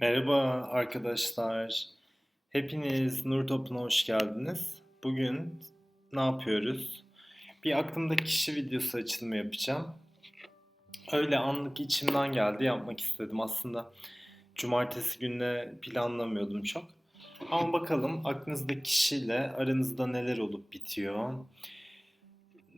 Merhaba arkadaşlar. Hepiniz Nur Top'una hoş geldiniz. Bugün ne yapıyoruz? Bir aklımdaki kişi videosu açılımı yapacağım. Öyle anlık içimden geldi yapmak istedim. Aslında cumartesi gününe planlamıyordum çok. Ama bakalım aklınızdaki kişiyle aranızda neler olup bitiyor.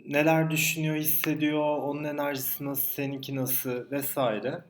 Neler düşünüyor, hissediyor, onun enerjisi nasıl, seninki nasıl vesaire.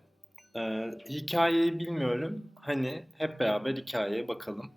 Ee, hikayeyi bilmiyorum. Hani hep beraber hikayeye bakalım.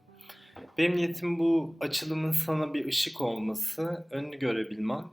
Benim niyetim bu açılımın sana bir ışık olması, önünü görebilmen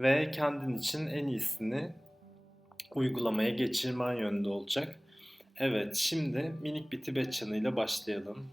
ve kendin için en iyisini uygulamaya geçirmen yönünde olacak. Evet, şimdi minik bir Tibet çanıyla başlayalım.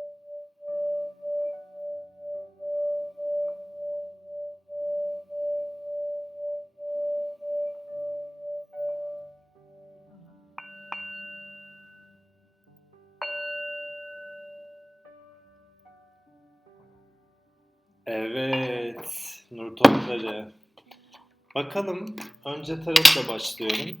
Bakalım, önce tarotla başlıyorum.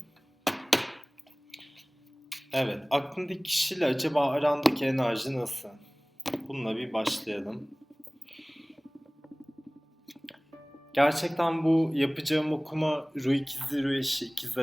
Evet, aklındaki kişiyle acaba arandaki enerji nasıl? Bununla bir başlayalım. Gerçekten bu yapacağım okuma ruh ikizi, ruh eşi, ikiz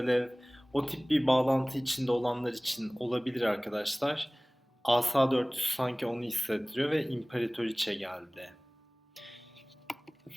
o tip bir bağlantı içinde olanlar için olabilir arkadaşlar. Asa dörtlüsü sanki onu hissettiriyor ve İmparatoriçe geldi.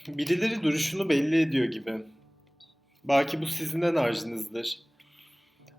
Birileri duruşunu belli ediyor gibi. Belki bu sizin enerjinizdir.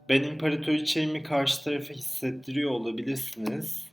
Ben İmparatoriçe'mi karşı tarafa hissettiriyor olabilirsiniz.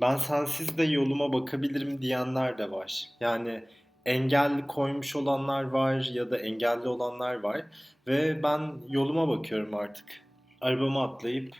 Ben sensiz de yoluma bakabilirim diyenler de var. Yani engelli koymuş olanlar var ya da engelli olanlar var. Ve ben yoluma bakıyorum artık. Arabama atlayıp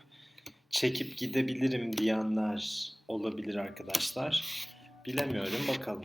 çekip gidebilirim diyenler olabilir arkadaşlar. Bilemiyorum bakalım.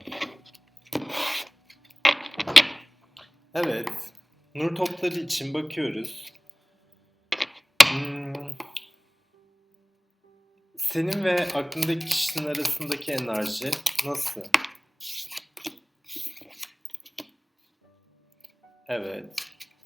Evet. Nur topları için bakıyoruz. Hmm. Senin ve aklındaki kişinin arasındaki enerji nasıl? Evet.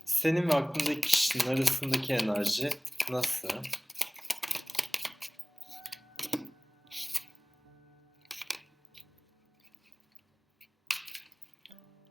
Senin ve aklındaki kişinin arasındaki enerji nasıl?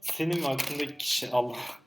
Senin ve aklındaki kişi Allah.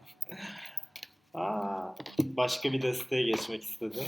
Aa, başka bir desteğe geçmek istedim.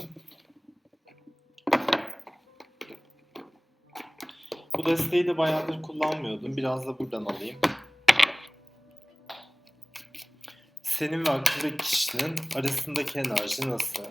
Bu desteği de bayağıdır kullanmıyordum. Biraz da buradan alayım. Senin ve aklındaki kişinin arasındaki enerji nasıl?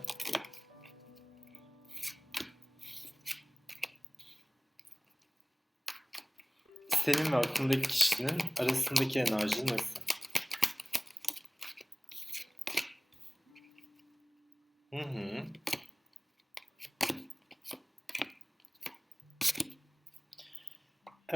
Senin ve aklındaki kişinin arasındaki enerji nasıl?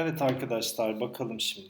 Evet arkadaşlar bakalım şimdi.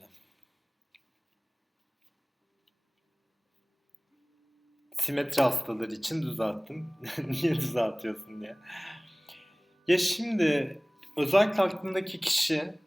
Simetri hastaları için düzelttim. Niye düzeltiyorsun diye. Ya şimdi özellikle aklındaki kişi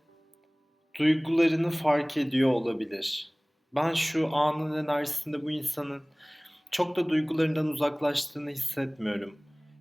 duygularını fark ediyor olabilir. Ben şu anın enerjisinde bu insanın çok da duygularından uzaklaştığını hissetmiyorum.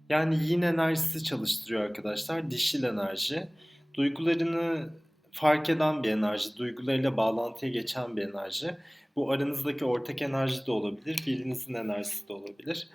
Yani yin enerjisi çalıştırıyor arkadaşlar. Dişil enerji. Duygularını fark eden bir enerji. Duygularıyla bağlantıya geçen bir enerji. Bu aranızdaki ortak enerji de olabilir. Birinizin enerjisi de olabilir.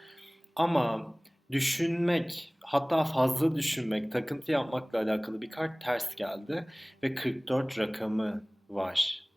Ama düşünmek, hatta fazla düşünmek, takıntı yapmakla alakalı bir kart ters geldi. Ve 44 rakamı var.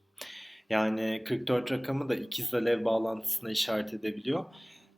Yani 44 rakamı da ikiz alev bağlantısına işaret edebiliyor.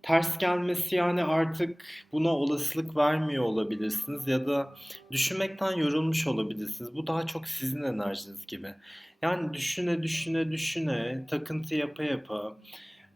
Ters gelmesi yani artık buna olasılık vermiyor olabilirsiniz ya da düşünmekten yorulmuş olabilirsiniz. Bu daha çok sizin enerjiniz gibi. Yani düşüne düşüne düşüne, takıntı yapa yapa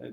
e,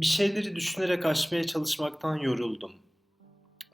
bir şeyleri düşünerek aşmaya çalışmaktan yoruldum.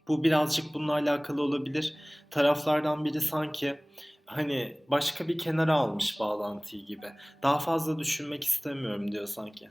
Bu birazcık bununla alakalı olabilir. Taraflardan biri sanki hani başka bir kenara almış bağlantıyı gibi. Daha fazla düşünmek istemiyorum diyor sanki.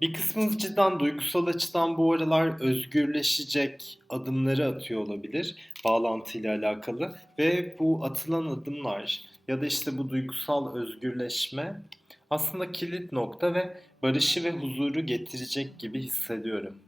Bir kısmınız cidden duygusal açıdan bu aralar özgürleşecek adımları atıyor olabilir bağlantıyla alakalı ve bu atılan adımlar ya da işte bu duygusal özgürleşme aslında kilit nokta ve barışı ve huzuru getirecek gibi hissediyorum.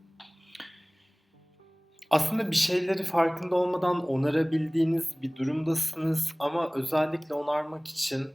Aslında bir şeyleri farkında olmadan onarabildiğiniz bir durumdasınız ama özellikle onarmak için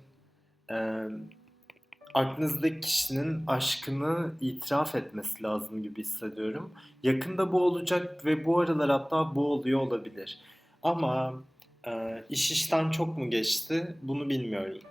e, aklınızdaki kişinin aşkını itiraf etmesi lazım gibi hissediyorum. Yakında bu olacak ve bu aralar hatta bu oluyor olabilir. Ama e, iş işten çok mu geçti bunu bilmiyorum.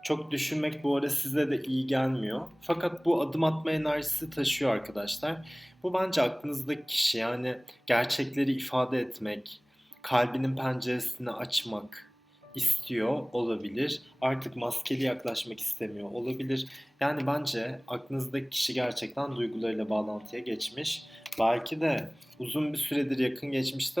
Çok düşünmek bu ara size de iyi gelmiyor. Fakat bu adım atma enerjisi taşıyor arkadaşlar. Bu bence aklınızdaki kişi yani gerçekleri ifade etmek, kalbinin penceresini açmak istiyor olabilir. Artık maskeli yaklaşmak istemiyor olabilir. Yani bence aklınızdaki kişi gerçekten duygularıyla bağlantıya geçmiş. Belki de uzun bir süredir yakın geçmişte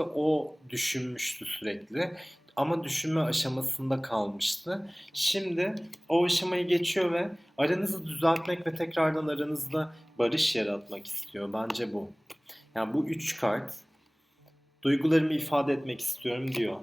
o düşünmüştü sürekli ama düşünme aşamasında kalmıştı. Şimdi o aşamayı geçiyor ve aranızı düzeltmek ve tekrardan aranızda barış yaratmak istiyor. Bence bu. Yani bu üç kart duygularımı ifade etmek istiyorum diyor.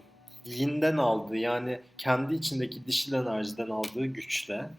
Yinden aldığı yani kendi içindeki dişil enerjiden aldığı güçle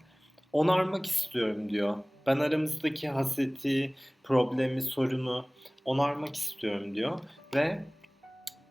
onarmak istiyorum diyor. Ben aramızdaki haseti, problemi, sorunu onarmak istiyorum diyor ve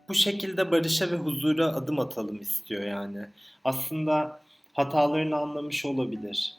bu şekilde barışa ve huzura adım atalım istiyor yani. Aslında hatalarını anlamış olabilir.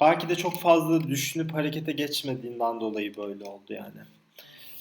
Belki de çok fazla düşünüp harekete geçmediğinden dolayı böyle oldu yani.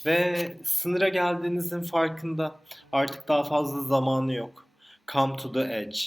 Ve sınıra geldiğinizin farkında artık daha fazla zamanı yok. Come to the edge.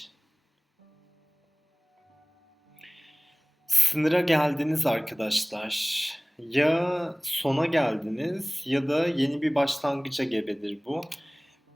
Sınıra geldiniz arkadaşlar. Ya sona geldiniz ya da yeni bir başlangıca gebedir bu.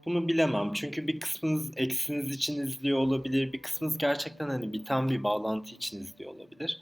Bunu bilemem. Çünkü bir kısmınız eksiniz için izliyor olabilir. Bir kısmınız gerçekten hani biten bir bağlantı için izliyor olabilir.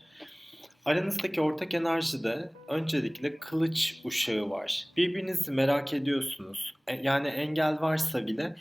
Aranızdaki ortak enerjide öncelikle kılıç uşağı var. Birbirinizi merak ediyorsunuz. E, yani engel varsa bile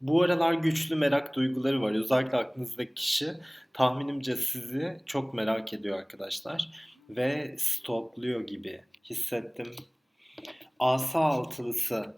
bu aralar güçlü merak duyguları var. Özellikle aklınızdaki kişi tahminimce sizi çok merak ediyor arkadaşlar. Ve stopluyor gibi hissettim. Asa altılısı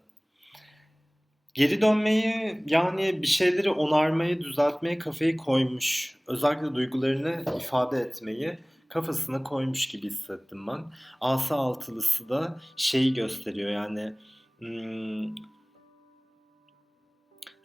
Geri dönmeyi yani bir şeyleri onarmayı, düzeltmeye kafayı koymuş. Özellikle duygularını ifade etmeyi kafasına koymuş gibi hissettim ben. Asa altılısı da şeyi gösteriyor yani hmm,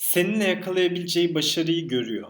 seninle yakalayabileceği başarıyı görüyor.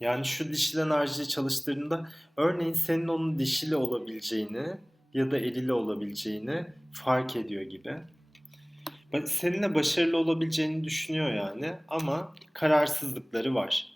Yani şu dişil enerjiyi çalıştığında örneğin senin onun dişili olabileceğini ya da erili olabileceğini fark ediyor gibi seninle başarılı olabileceğini düşünüyor yani ama kararsızlıkları var.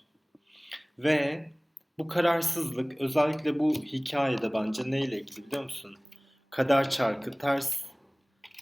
Ve bu kararsızlık özellikle bu hikayede bence neyle ilgili biliyor musun? Kader çarkı ters,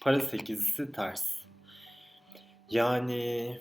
para sekizisi ters. Yani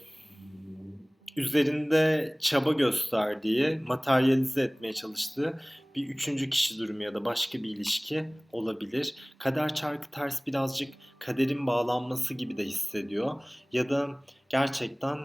üzerinde çaba gösterdiği, materyalize etmeye çalıştığı bir üçüncü kişi durumu ya da başka bir ilişki olabilir. Kader çarkı ters birazcık kaderin bağlanması gibi de hissediyor. Ya da gerçekten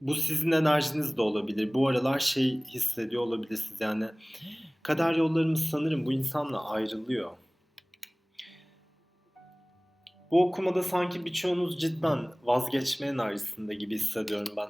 bu sizin enerjiniz de olabilir. Bu aralar şey hissediyor olabilirsiniz. Yani kader yollarımız sanırım bu insanla ayrılıyor. Bu okumada sanki birçoğunuz cidden vazgeçme enerjisinde gibi hissediyorum ben.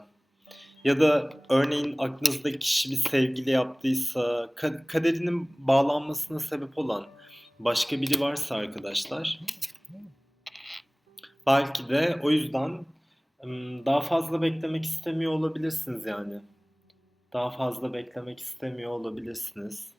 Ya da örneğin aklınızdaki kişi bir sevgili yaptıysa, kaderinin bağlanmasına sebep olan başka biri varsa arkadaşlar, belki de o yüzden daha fazla beklemek istemiyor olabilirsiniz yani. Daha fazla beklemek istemiyor olabilirsiniz.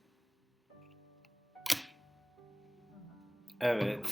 Evet.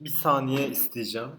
Bir saniye isteyeceğim.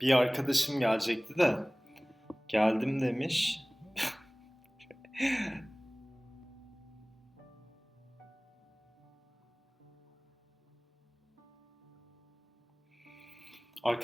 Bir arkadaşım gelecekti de geldim demiş.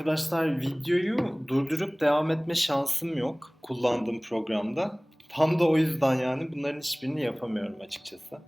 Arkadaşlar videoyu durdurup devam etme şansım yok kullandığım programda. Tam da o yüzden yani bunların hiçbirini yapamıyorum açıkçası.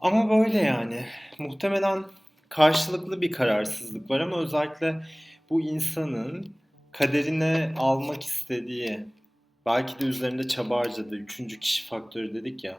Ama böyle yani. Muhtemelen karşılıklı bir kararsızlık var ama özellikle bu insanın kaderine almak istediği, belki de üzerinde çaba harcadığı üçüncü kişi faktörü dedik ya.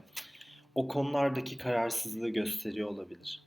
O konulardaki kararsızlığı gösteriyor olabilir.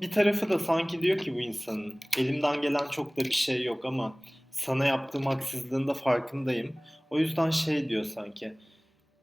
Bir tarafı da sanki diyor ki bu insanın elimden gelen çok da bir şey yok ama sana yaptığım haksızlığın da farkındayım. O yüzden şey diyor sanki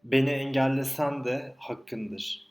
beni engellesen de hakkındır.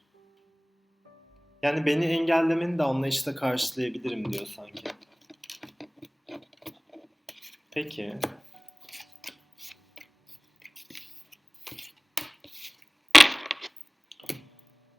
Yani beni engellemeni de anlayışla karşılayabilirim diyor sanki. Peki.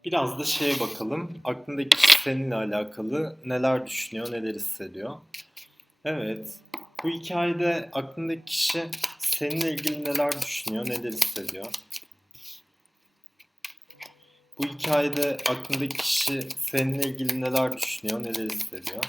Biraz da şeye bakalım. Aklındaki seninle alakalı neler düşünüyor, neler hissediyor. Evet. Bu hikayede aklındaki kişi seninle ilgili neler düşünüyor, neler hissediyor. Bu hikayede aklındaki kişi seninle ilgili neler düşünüyor, neler hissediyor.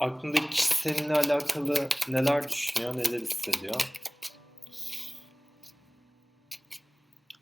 Aklındaki kişi seninle alakalı neler düşünüyor, neler hissediyor.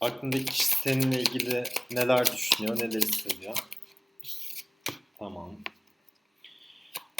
Aklındaki kişi seninle ilgili neler düşünüyor, neler hissediyor. Tamam.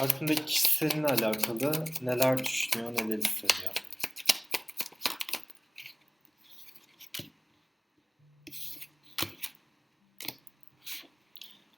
Aklındaki kişi seninle alakalı neler düşünüyor, neler hissediyor.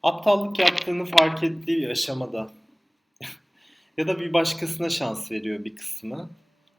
Aptallık yaptığını fark ettiği bir aşamada ya da bir başkasına şans veriyor bir kısmı.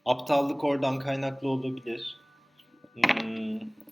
Aptallık oradan kaynaklı olabilir. Hmm.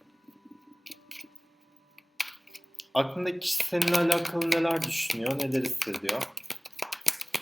Aklındaki kişi seninle alakalı neler düşünüyor, neler hissediyor?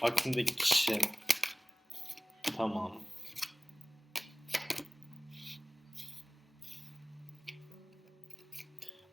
Aklındaki kişi. Tamam.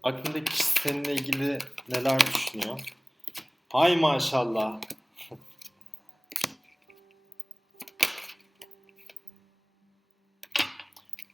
Aklındaki kişi seninle ilgili neler düşünüyor? Hay maşallah.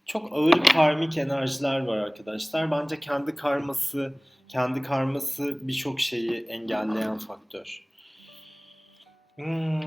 Çok ağır karmik enerjiler var arkadaşlar. Bence kendi karması, kendi karması birçok şeyi engelleyen faktör. Hmm,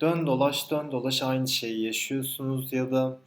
dön dolaş dön dolaş aynı şeyi yaşıyorsunuz ya da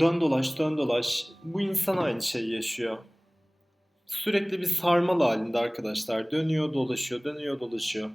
dön dolaş dön dolaş bu insan aynı şeyi yaşıyor. Sürekli bir sarmal halinde arkadaşlar. Dönüyor dolaşıyor dönüyor dolaşıyor.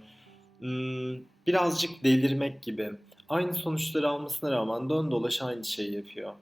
Hmm, birazcık delirmek gibi. Aynı sonuçları almasına rağmen dön dolaş aynı şeyi yapıyor.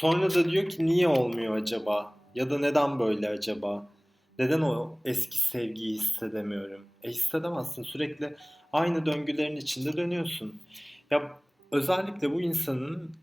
Sonra da diyor ki niye olmuyor acaba? Ya da neden böyle acaba? Neden o eski sevgiyi hissedemiyorum? E hissedemezsin. Sürekli aynı döngülerin içinde dönüyorsun. Ya özellikle bu insanın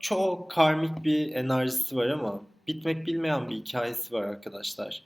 çok karmik bir enerjisi var ama bitmek bilmeyen bir hikayesi var arkadaşlar.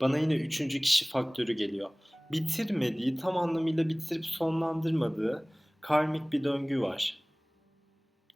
Bana yine üçüncü kişi faktörü geliyor. Bitirmediği, tam anlamıyla bitirip sonlandırmadığı karmik bir döngü var.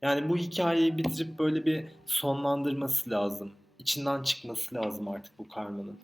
Yani bu hikayeyi bitirip böyle bir sonlandırması lazım. İçinden çıkması lazım artık bu karmanın.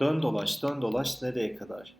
Dön dolaş, dön dolaş nereye kadar?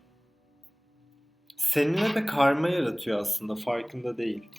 Seninle de karma yaratıyor aslında farkında değil.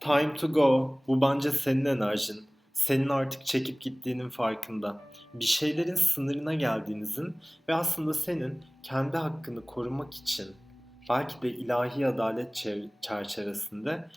Time to go. Bu bence senin enerjin. Senin artık çekip gittiğinin farkında. Bir şeylerin sınırına geldiğinizin ve aslında senin kendi hakkını korumak için belki de ilahi adalet çerçevesinde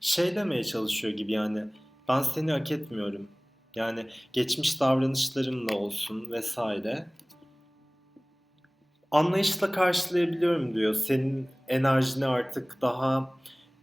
şey demeye çalışıyor gibi yani ben seni hak etmiyorum. Yani geçmiş davranışlarımla olsun vesaire. Anlayışla karşılayabiliyorum diyor. Senin enerjini artık daha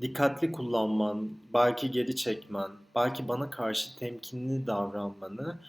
dikkatli kullanman, belki geri çekmen, belki bana karşı temkinli davranmanı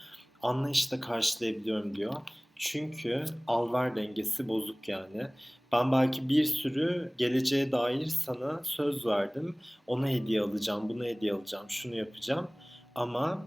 anlayışla karşılayabiliyorum diyor. Çünkü alver dengesi bozuk yani. Ben belki bir sürü geleceğe dair sana söz verdim. Ona hediye alacağım, bunu hediye alacağım, şunu yapacağım. Ama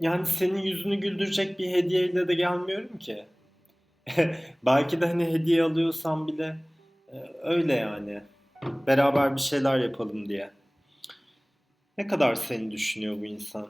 yani senin yüzünü güldürecek bir hediyeyle de gelmiyorum ki. belki de hani hediye alıyorsam bile e, öyle yani. Beraber bir şeyler yapalım diye. Ne kadar seni düşünüyor bu insan?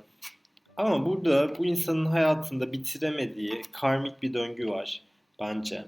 Ama burada bu insanın hayatında bitiremediği karmik bir döngü var bence.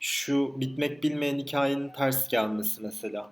Şu bitmek bilmeyen hikayenin ters gelmesi mesela.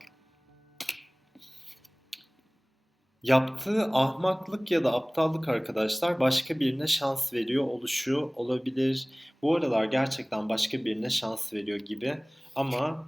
Yaptığı ahmaklık ya da aptallık arkadaşlar başka birine şans veriyor oluşu olabilir. Bu aralar gerçekten başka birine şans veriyor gibi. Ama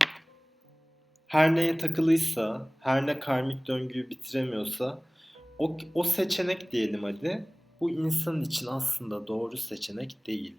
her neye takılıysa, her ne karmik döngüyü bitiremiyorsa o, o seçenek diyelim hadi. Bu insan için aslında doğru seçenek değil.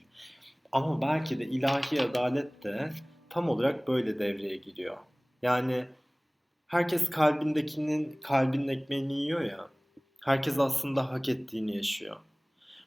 Ama belki de ilahi adalet de tam olarak böyle devreye giriyor. Yani herkes kalbindekinin kalbinin ekmeğini yiyor ya. Herkes aslında hak ettiğini yaşıyor.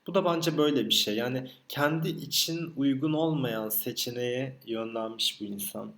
Bu da bence böyle bir şey. Yani kendi için uygun olmayan seçeneğe yönlenmiş bu insan.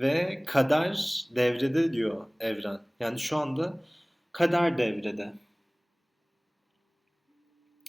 Ve kader devrede diyor evren. Yani şu anda kader devrede.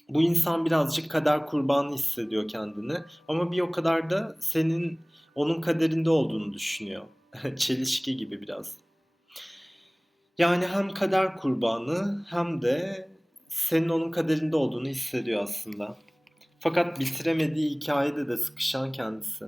Bu insan birazcık kader kurbanı hissediyor kendini. Ama bir o kadar da senin onun kaderinde olduğunu düşünüyor. Çelişki gibi biraz. Yani hem kader kurbanı hem de senin onun kaderinde olduğunu hissediyor aslında. Fakat bitiremediği hikayede de sıkışan kendisi.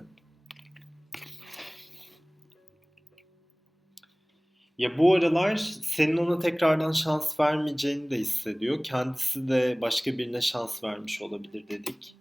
Ya bu aralar senin ona tekrardan şans vermeyeceğini de hissediyor. Kendisi de başka birine şans vermiş olabilir dedik.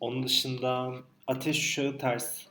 Onun dışında ateş uşağı ters.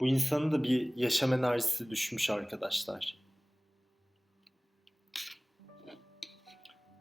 Bu insanın da bir yaşam enerjisi düşmüş arkadaşlar.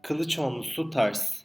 Kılıç onlusu ters.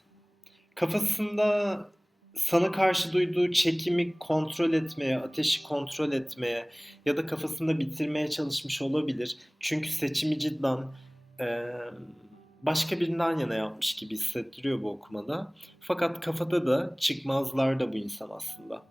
Kafasında sana karşı duyduğu çekimi kontrol etmeye, ateşi kontrol etmeye ya da kafasında bitirmeye çalışmış olabilir. Çünkü seçimi cidden e, başka birinden yana yapmış gibi hissettiriyor bu okumada. Fakat kafada da çıkmazlar da bu insan aslında. Ya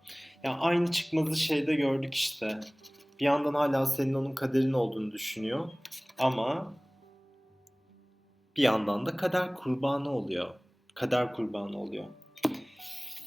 yani aynı çıkmazı şeyde gördük işte. Bir yandan hala senin onun kaderin olduğunu düşünüyor. Ama bir yandan da kader kurbanı oluyor. Kader kurbanı oluyor.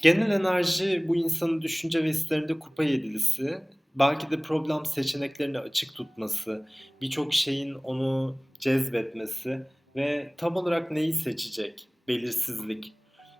Genel enerji bu insanın düşünce ve hislerinde kupa yedilisi, belki de problem seçeneklerini açık tutması, birçok şeyin onu cezbetmesi ve tam olarak neyi seçecek? Belirsizlik.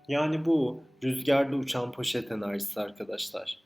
Yani bu rüzgarda uçan poşet enerjisi arkadaşlar.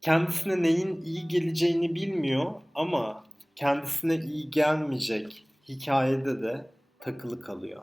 Kendisine neyin iyi geleceğini bilmiyor ama kendisine iyi gelmeyecek hikayede de takılı kalıyor.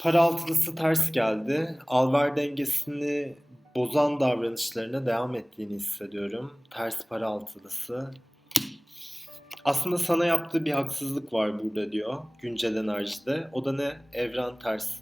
Para altılısı ters geldi. Alver dengesini bozan davranışlarına devam ettiğini hissediyorum. Ters para altılısı. Aslında sana yaptığı bir haksızlık var burada diyor güncel enerjide. O da ne? Evren ters.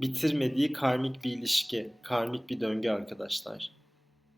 Bitirmediği karmik bir ilişki, karmik bir döngü arkadaşlar.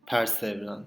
Ters evren.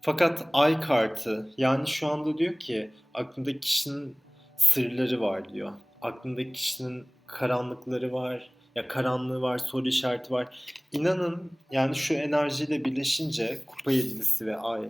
Fakat ay kartı yani şu anda diyor ki aklındaki kişinin sırları var diyor. Aklındaki kişinin karanlıkları var, ya karanlığı var, soru işareti var. İnanın yani şu enerjiyle birleşince kupa yedilisi ve ay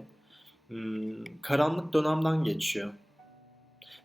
hmm, karanlık dönemden geçiyor.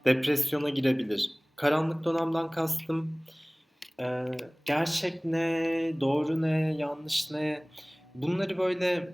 Depresyona girebilir. Karanlık dönemden kastım e, gerçek ne, doğru ne, yanlış ne bunları böyle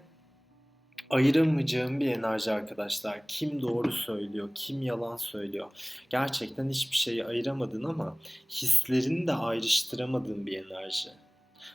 ayıramayacağım bir enerji arkadaşlar. Kim doğru söylüyor, kim yalan söylüyor. Gerçekten hiçbir şeyi ayıramadın ama hislerini de ayrıştıramadığın bir enerji.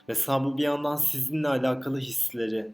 Mesela bu bir yandan sizinle alakalı hisleri.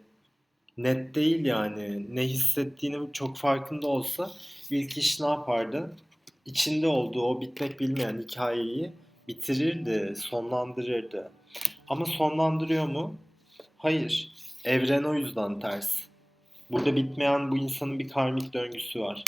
Net değil yani. Ne hissettiğini çok farkında olsa ilk iş ne yapardı? İçinde olduğu o bitmek bilmeyen hikayeyi bitirirdi, sonlandırırdı. Ama sonlandırıyor mu? Hayır. Evren o yüzden ters. Burada bitmeyen bu insanın bir karmik döngüsü var.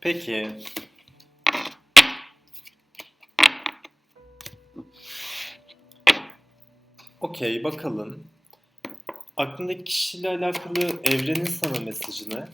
Peki. Okey bakalım. Aklındaki kişiyle alakalı evrenin sana mesajı ne?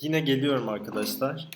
Yine geliyorum arkadaşlar.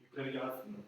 Yukarı gelsin mi?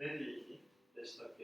Nereye gideyim? 5 dakikaya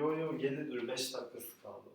Yo yo gelir dur 5 dakikası kaldı.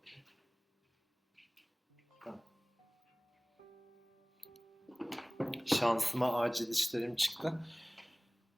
Şansıma acil işlerim çıktı.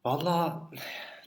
Valla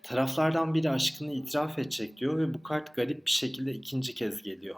taraflardan biri aşkını itiraf edecek diyor ve bu kart garip bir şekilde ikinci kez geliyor.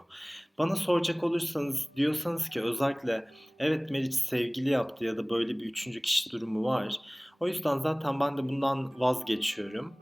Bana soracak olursanız diyorsanız ki özellikle evet Meriç sevgili yaptı ya da böyle bir üçüncü kişi durumu var. O yüzden zaten ben de bundan vazgeçiyorum.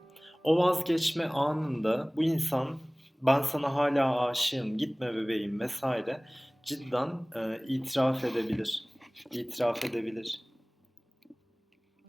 O vazgeçme anında bu insan ben sana hala aşığım gitme bebeğim vesaire cidden e, itiraf edebilir. İtiraf edebilir.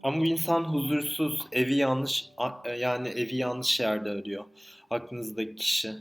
Ama bu insan huzursuz, evi yanlış e, yani evi yanlış yerde arıyor. Aklınızdaki kişi.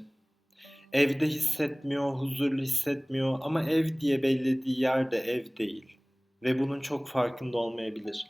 Evde hissetmiyor, huzurlu hissetmiyor ama ev diye bellediği yerde ev değil. Ve bunun çok farkında olmayabilir.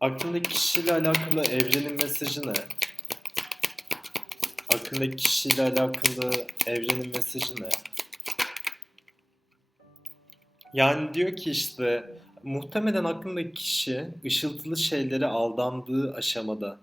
Aklındaki kişiyle alakalı evrenin mesajı ne? Aklındaki kişiyle alakalı evrenin mesajı ne? Yani diyor ki işte muhtemelen aklındaki kişi ışıltılı şeylere aldandığı aşamada.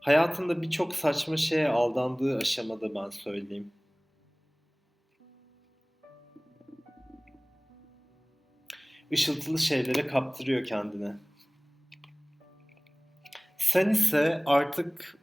Hayatında birçok saçma şeye aldandığı aşamada ben söyleyeyim. Işıltılı şeylere kaptırıyor kendini. Sen ise artık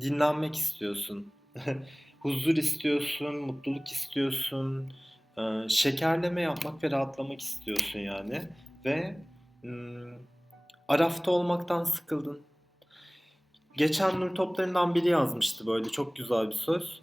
dinlenmek istiyorsun. Huzur istiyorsun, mutluluk istiyorsun, e, şekerleme yapmak ve rahatlamak istiyorsun yani. Ve Arafta olmaktan sıkıldın. Geçen Nur Topları'ndan biri yazmıştı böyle çok güzel bir söz.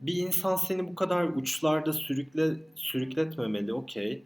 Bir insan seni bu kadar uçlarda sürükle sürükletmemeli, okey.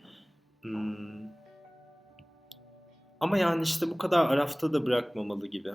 Ama yani işte bu kadar arafta da bırakmamalı gibi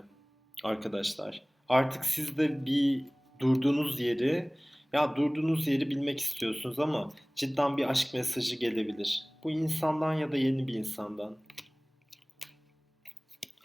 arkadaşlar. Artık siz de bir durduğunuz yeri, ya durduğunuz yeri bilmek istiyorsunuz ama cidden bir aşk mesajı gelebilir. Bu insandan ya da yeni bir insandan.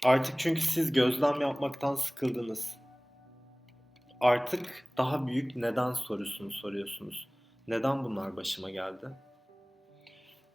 Artık çünkü siz gözlem yapmaktan sıkıldınız. Artık daha büyük neden sorusunu soruyorsunuz. Neden bunlar başıma geldi?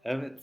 Evet.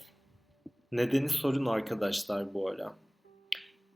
Nedeni sorun arkadaşlar bu ara.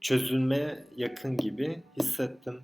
Çözülmeye yakın gibi hissettim.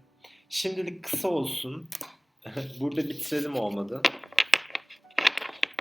Şimdilik kısa olsun. Burada bitirelim olmadı.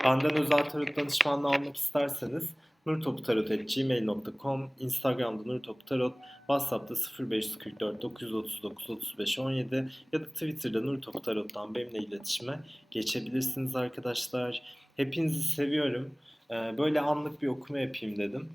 Benden özel tarot danışmanlığı almak isterseniz nurtoputarot.gmail.com Instagram'da nurtoputarot WhatsApp'ta 0544 939 35 17 ya da Twitter'da nurtoputarot'tan benimle iletişime geçebilirsiniz arkadaşlar. Hepinizi seviyorum. Ee, Böyle anlık bir okuma yapayım dedim.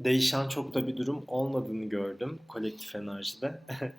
Değişen çok da bir durum olmadığını gördüm kolektif enerjide.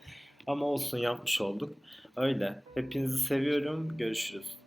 Ama olsun yapmış olduk. Öyle. Hepinizi seviyorum. Görüşürüz.